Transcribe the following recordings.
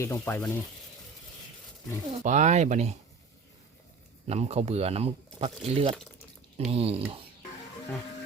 ซีลงไปบันนี้ไปบันนี้ น้ำเขาเบื่อน้ำปักเลือด นี่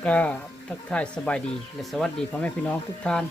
ก็ทักทายสบายดี และสวัสดีพ่อแม่พี่น้องทุกท่าน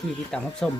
ที่ติดตามรับชม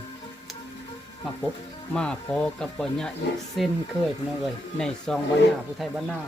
มาพบมาพอกับปัญญาอีกเส้นเคยพี่น้องเลยในซองบ้านหน้าผู้ไทยบ้านหน้า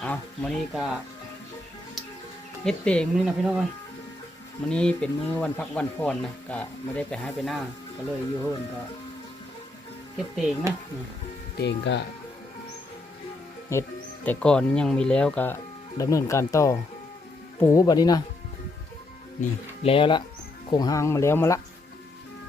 เอาวันนี้ก็เฮ็ดเตงมื้อนี้นะพี่น้องเลยวันนี้เป็นมื้อวันพักวันพรนะก็ไม่ได้ไปหาไปหน้าก็เลยอยู่โฮนก็ เก็บเตงนะนี่เตงก็เน็ดแต่ก่อนยังมีแล้วก็ดำเนินการต่อ ปูแบบนี้นะ นี่แล้วละโครงหางมาแล้วมาละ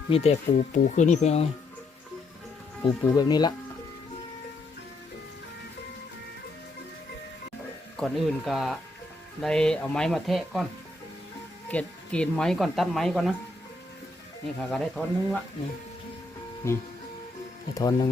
มีแต่ปูปูคือนี่เพียงปูปูแบบนี้ละก่อนอื่นก็ได้เอาไม้มาแทะก่อน เกลียดกรีดไม้ก่อนตัดไม้ก่อนนะ นี่ค่ะก็ได้ทอนหนึงละนี่นี่ ได้ทอนหนึ่ง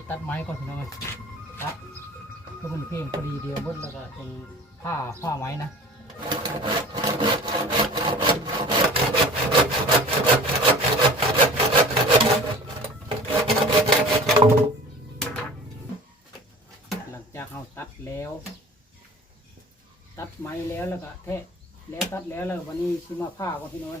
แล้วแล้วก็แทะแล้วตัดแล้วแล้ววันนี้ชิมาผ้าก่อนพี่น้อย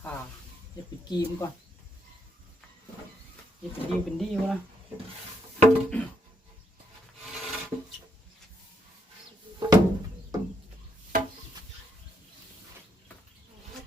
ผ้าจะปิดกีมก่อนจะเป็นดีเป็นดีวะนะ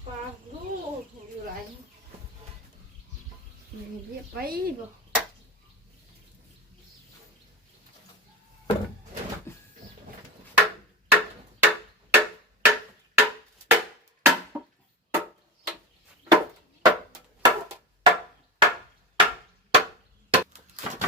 ปลาลูกอยู่ไรเรียกไปบ่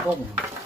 ก้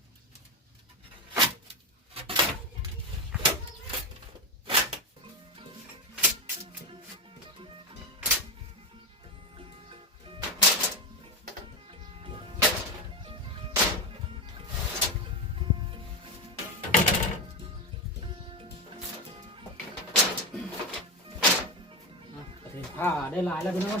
อผ้าได้หลายแล้วพี่น้อง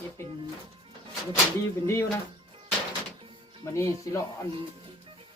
นี่เป็นนี่เป็นดีเป็นดีวนะวันนี้สิเราอัน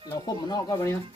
เราคบมันนอกก็วันนี้นะ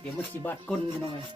เดี๋ยวมันสิบาดก้นพี่น้องเลย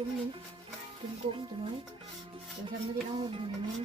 ตุ้มนึงตุ้มกุ้มตัวน้อยตัวทำไม่ได้เอาตัวนึง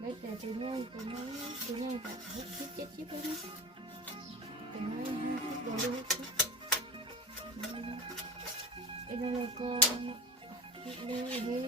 ได้แต่ตัวน้อยตัวน้อยตัวใหญ่ก็หกสิบเจ็ดสิบเลยนะตัวน้อยห้าสิบตัวเล็กหกสิบไอ้นั่นก็คิดเลยเฮ้ย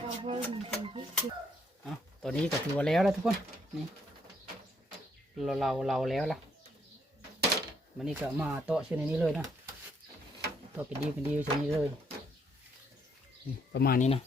เราเพิ่มเป็นคิดคิดเอาตอนนี้ก็ถือว่าแล้วแล้วทุกคนนี่เราเราเราแล้วละวันนี้ก็มาโต๊ะชนิดนี้เลยนะ ต๊ะเป็นดีเป็นดีชนิดนี้เลยนี่ประมาณนี้นะ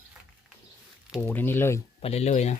ปูในนี้เลย ไปเรื่อยๆนะ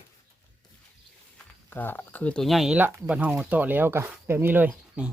ก็คือตัวใหญ่ละบรรเทาโต๊ะแล้วก็แบบนี้เลยนี่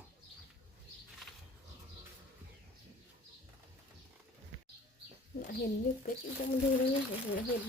เห็นอยู่เป็ดก็มันดูเลยเห็นเห็น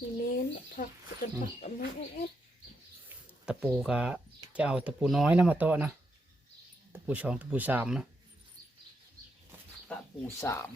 มีเมนผักกันผักกับน้องแอดแอดตะปูก็จะเอาตะปูน้อยนะมาโตะนะตะปูสองตะปูสามนะ ตะปูสาม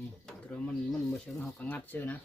นี่ตัวมันมันบ่เชื่อเขาก็งัดเชื่อนะ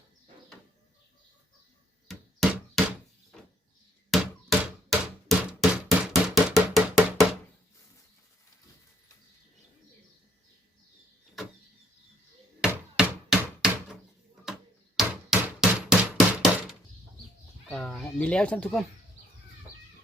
ก็มีแล้วฉันทุกคน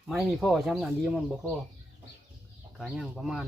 ไม่มีพ่อช้ำหนาเดีมันบ่พ่อก็ยังประมาณ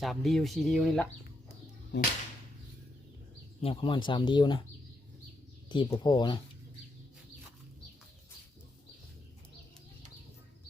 สามดีวสี่ดีวนี่ละนี่ ยังประมาณสามดียวนะ ที่บ่พ่อนะ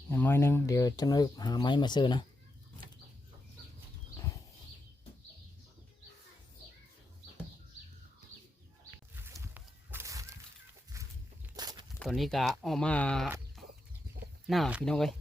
อย่างน้อยหนึงเดี๋ยวจะน้อยหาไม้มาซื้อนะตอนนี้ก็ออกมาหน้าพี่น้องเอ้ย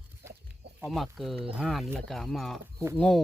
ออกมาเกิดห่านแล้วก็มาผูกโง่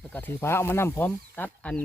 แล้วก็ถือผ้าเอามานำพร้อม ตัดอัน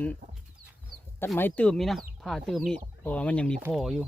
ตัดไม้ตื้มนี่นะผ้าตื้มนี่เพราะว่ามันยังมีพ่ออยู่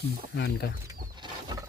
อืมห่านก็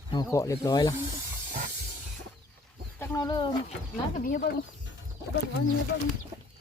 เอาเกาะเรียบร้อยแล้วจักเราเริ่มนะกับพี่เบิ้งเบิ้งเอาเนี้เบิ้ง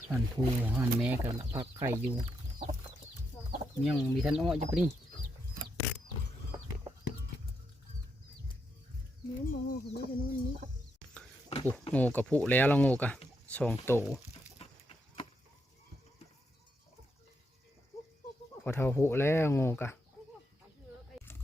ห่านผู้ห่านแม่กันพักไข่อยู่ ยังมีท่านอ้อจะไปนี่เนี้ยมองผมไม่จะนู่นนี่โอ้โง่กับผู้แล้วแล้วโง่กะ สองโตพอเท่าผู้แล้วโง่กะ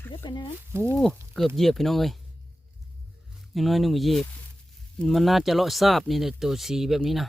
เยอะไปนะโอ้เกือบเหยียบพี่น้องเอ้ยยังน้อยหนึงไม่เหยียบ มันน่าจะเลาะซาบนี่แต่ตัวสีแบบนี้นะ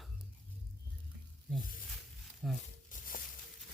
นี่อะ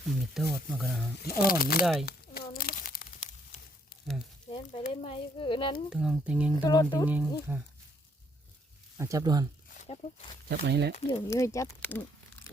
มันมีโทษมันก็นะมันอ่อนไม่ได้นอนนะอืมเล่นไปเล่นมาคือนั้นตึงงตึงเงงตึงงตึงเงงอะอะจับดูหัน จับจับอันนี้แหละอยู่ยืนจับ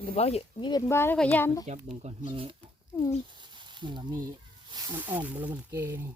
เดี๋ยวบอกยืนบ้าแล้วก็ยานจับเบิ่งก่อนมันอืมมันละมี มันอ่อนมันละมันเกนี่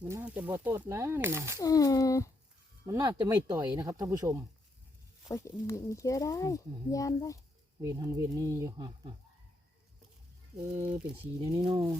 มันน่าจะบ่โตดนะนี่นะอืมมันน่าจะไม่ต่อยนะครับท่านผู้ชมก็มีเชื่อได้ยานได้เวียนหันเวียนนี่อยู่ฮะฮะเออเป็นสีเดี๋ยวนี้เนาะ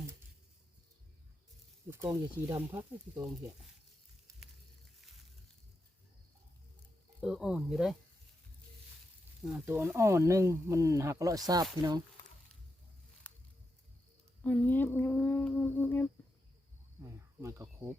ลูกกองจะสีดำครับลูกกองเสีย เอออ่อนอยู่เลยอ่าตัวอ่อนๆหนึ่งมันหักเลาะซาบพี่น้องอันเงียบเงียบเงียบอ่ามันก็ครบ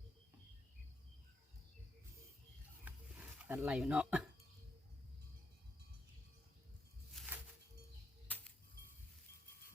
ตัดไหลมันเนาะ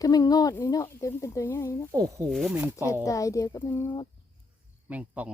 ก็มันงอดนี่เนาะเต็มเป็นตัวใหญ่เนาะโอ้โหแมงปอแค่ตายเดียวก็มันงอด แมงป่อง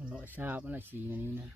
มันเลาะชาบมันละสีมันนี่นะ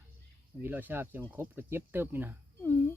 วิเลาะชาบจะมาครบก็เจ็บเติบนี่นะอืม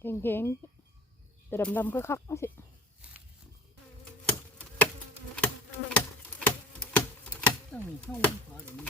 แข็งๆแต่ดำๆก็คักๆสิต้องมีเข้าขวาเดี๋ยวนี้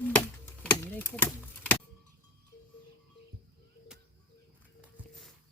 อืมเป็นได้คุบ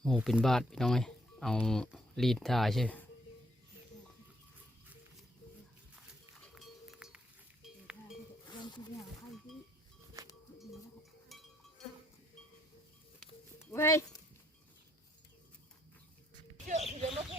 โอ้เป็นบาทพี่น้องเอ้ยเอาลีดท่าใช่เ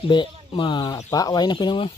เบะมาปะไว้นะพี่น้องเอ้ย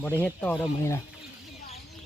บ่ได้เฮ็ดต่อดอกมือนี้นะ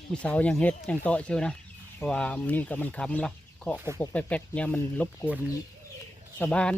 มีสาวยังเฮ็ดยังต่อเชื่อนะเพราะว่านี้ก็มันค้ำละเคาะปกๆแป๊กๆเนี่ยมันรบกวนชาวบ้าน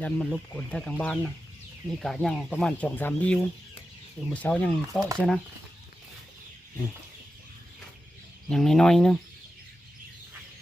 ยันมันรบกวนท่ากลางบ้านนะนี่กะยังประมาณสองสามวิวเออมือเช้ายังต่อเชื่อนะยังน้อยๆนึง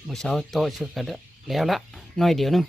มือเช้าต่อเชื่อกันแล้วละน้อยเดียวนึง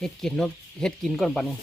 เฮ็ดกินรถเฮ็ดกินก่อนปันนี้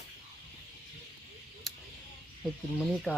เฮ็ดกินมื้อนี้ก็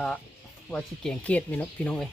ว่าสิแกงเขียดมีเนาะพี่น้องเอ้ย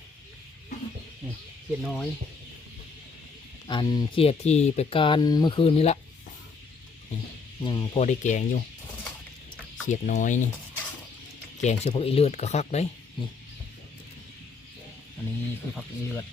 นี่เขียดน้อย อันเขียดที่ไปการเมื่อคืนนี้ละนี่ยังพอได้แกงอยู่เขียดน้อยนี่ แกงเฉพาะอีเลือดก็คักเลยนี่อันนี้คือผักอีเลือด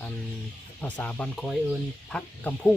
อันภาษาบันคอยเอิญพักกำพู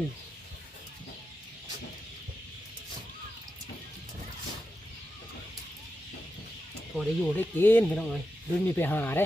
อได้อยู่ได้กินพี่น้องเอ้ยดูมีไปหาได้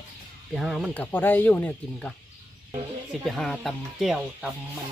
ไปหามันกับพอได้อยู่เนี่ยกินกันสิไปหาตำแก้วตำมัน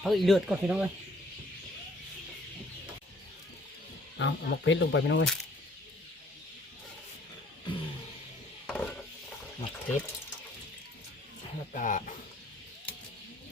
เพิ่เลือดก่อนพี่น้องเอ้ยเอาหมกเพชรลงไปพี่น้องเอ้ยหมกเพชรแล้วก็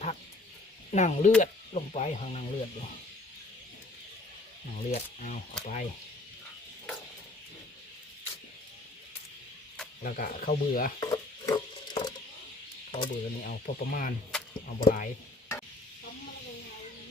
พักนั่งเลือดลงไปหางนั่งเลือดอยู่นั่งเลือดเอาเอาไป แล้วก็ข้าวเบื่อข้าวเบื่อนี่เอาพอประมาณเอาบหลาย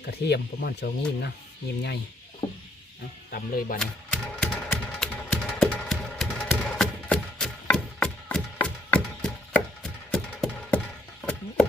กระเทียมประมาณสองงิมนะงิมใหญ่เอาตำเลยบัน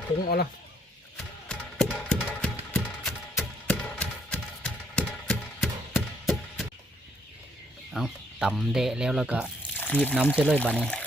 ผงเอาละเอาตำเดะแล้วแล้วก็หยิบน้ำเจะเลยบัดนี้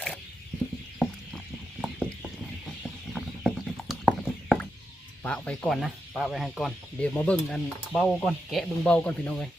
ปะไว้ก่อนนะปะไว้ให้ก่อน เดี๋ยวมาเบิ่งอันเบาก่อนแกะเบิ่งเบาก่อนพี่น้องเลย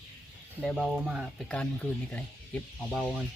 ได้เบามาไปการเมื่อคืนนี่ก็ได้หยิบเอาเบามัน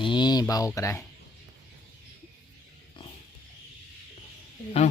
นี่เบาก็ได้เอ้า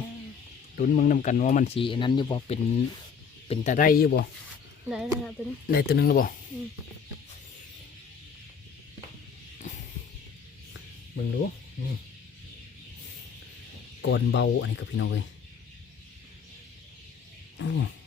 ตุนมึงนำกันว่ามันสีอันนั้นอยู่บ่เป็นเป็นตาได้อยู่บ่ไหนนะครับตัวนี้ได้ตัวหนึงแล้วบ่อืมเบิ่งดูนี่ก่อนเบาอันนี้กับพี่น้องเลยอื้อ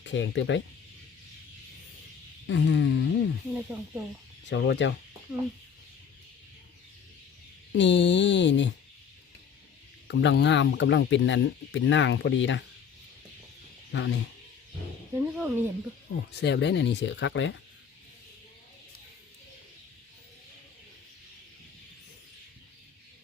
แข็งเติบเลยอือหือในสองตัวเจ้าโรเจ้าอืมนี่นี่กำลังงามกำลังเป็นอันเป็นนางพอดีนะนะนี่ตัวนี้ก็มีเห็นปุ๊บโอ้แซ่บได้เนี่ยนี่เสือคักเลย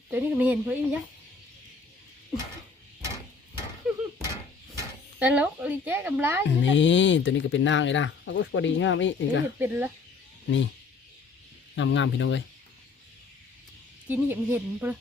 ตัวนี้ก็มีเห็นเพราะอิ่มยักษ์ แต่ลกอะไรแจ๊กำไรนี่ตัวนี้ก็เป็นนางเลยนะเอาก็พอดีงามอีกอีกนี่อะเป็นละนี่งามงามพี่น้องเลยกินเห็นเห็นปุ๊บ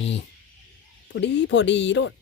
นี่ พอดีพอดีรถ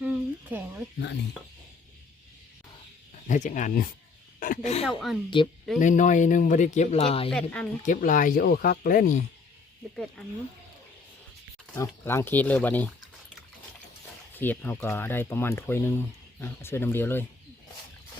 อืมแข็งเลยนะนี่ได้จังอัน ได้เก้าอัน เก็บเอ้ยน้อยๆหนึงไม่ได้เก็บลาย เก็บเป็ดอัน เก็บลายเยอะคักแล้วนี่ได้เป็ดอันนี้เอาล้างขีดเลยบัดนี้ขีดเราก็ได้ประมาณถ้วยหนึงนะเอาช่วยน้ำเดียวเลย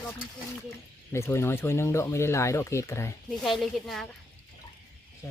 รอบมันเพิ่มกินได้ถ้วยน้อยถ้วยหนึงเด้อไม่ได้หลายดอกขีดก็ได้มีใครเลยคิดนาก็ใช่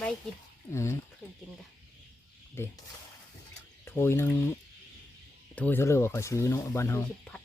ใบกินอืมคือกินกันเด็ถ้วยหนึงถ้วยเท่าเลยว่าเขาซื้อเนาะบ้านเฮาสิบพัน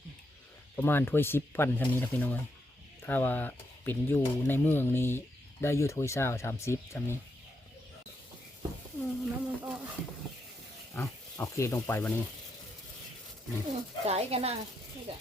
ประมาณถ้วยสิบพันชั้นนี้นะพี่น้องเอ้ยถ้าว่าเป็นอยู่ในเมืองนี่ได้อยู่ถ้วยเศร้าสามสิบจำนี้อืมน้ำมันก็เอาเอาขีดลงไปวันนี้สายกันนะนี่ก็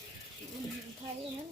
ไทยนะ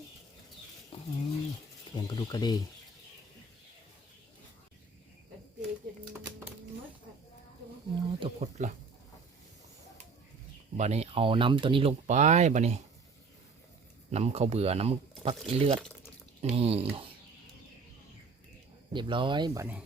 อืมเขียงกระดูกกระเดีกะเตีจนมดอะจนตัวพดละบัดนี้เอาน้ำตัวนี้ลงไปบัดนี้ น้ำข้าวเบื่อน้ำปักอีเลือด นี่ เรียบร้อยบัดนี้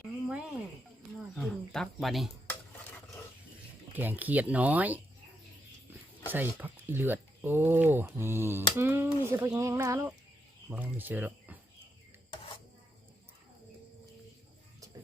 เอาแม่มาอะกินตักบัดนี้แกงเขียดน้อย ใส่พักอีเลือด โอ้ นี่ อืมมีเสื้อผ้ายังยังหน้าลูกบ่ไม่เชื่อหรอก เบิ่งก่อน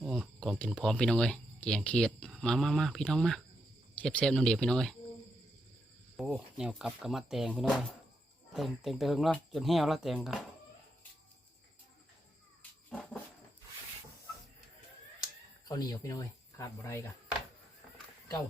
โอ้กองกินพร้อมพี่น้องเอ้ยแกงเขียดมามามาพี่น้องมาเจ็บแซ่บน้องเดียวพี่น้องเอ้ยโอ้แนวกลับกระมัดแตงพี่น้องเอ้ยเต็งเต็งเติงแล้วจนแห้วแล้วแตงกันข้าวเหนียวพี่น้องเอ้ยขาดบ่ได้กันเก้า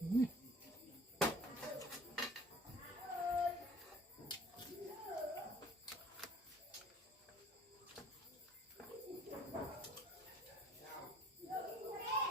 ต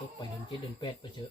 กไปเดินเจ็ดเดินแปดไปเจอ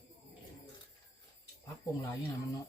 พักปงลายนี่นะมันเนาะ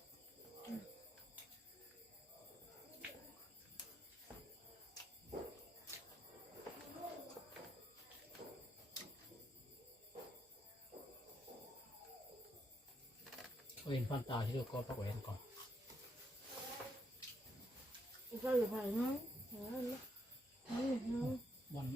เอาเห็น ฟันตาที่ลูกก็ปักแหวนก่อนก็อยู่ไปเนะเออเนาะนี่เนาะวัน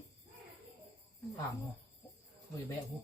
ต่างหัวไปแบะหัว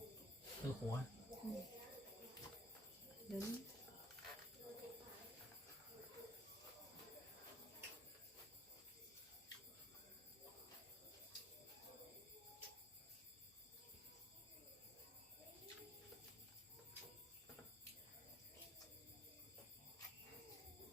เธอหัวเดี๋ยวนี้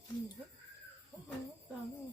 อืมโอ้โหตายแล้ว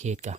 โอเคกัน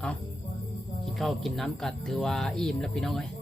เอากินข้าวกินน้ำกัดถือว่าอิ่มแล้วพี่น้องเอ้ย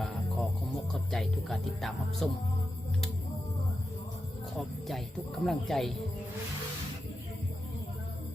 ก็ขอขอมกขอบใจทุกการติดตามรับชมขอบใจทุกกำลังใจ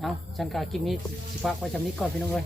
เอาฉันกาคลิปนี้สิพักไว้จำนี้ก่อนพี่น้องเลย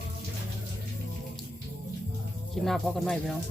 คลิปหน้าพอกันไหมพี่น้อง